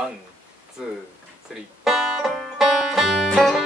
ワンツースリー。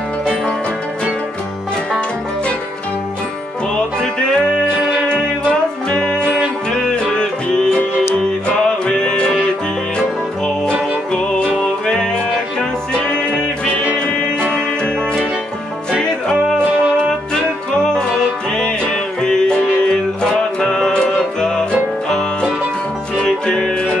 Yeah.